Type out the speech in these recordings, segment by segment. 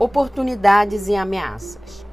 Oportunidades e ameaças.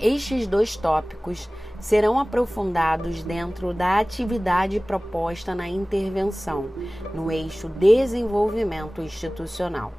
Estes dois tópicos serão aprofundados dentro da atividade proposta na intervenção, no eixo desenvolvimento institucional.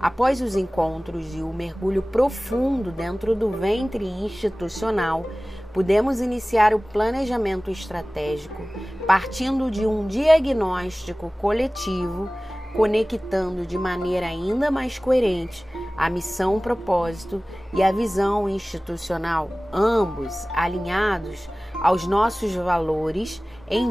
Após os encontros e o mergulho profundo dentro do ventre institucional, podemos iniciar o planejamento estratégico partindo de um diagnóstico coletivo, conectando de maneira ainda mais coerente a missão, propósito e a visão institucional, ambos alinhados aos nossos valores em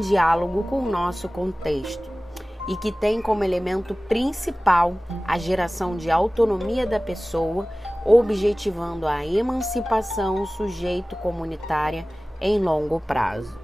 diálogo com o nosso contexto e que tem como elemento principal a geração de autonomia da pessoa, objetivando a emancipação sujeito comunitária em longo prazo.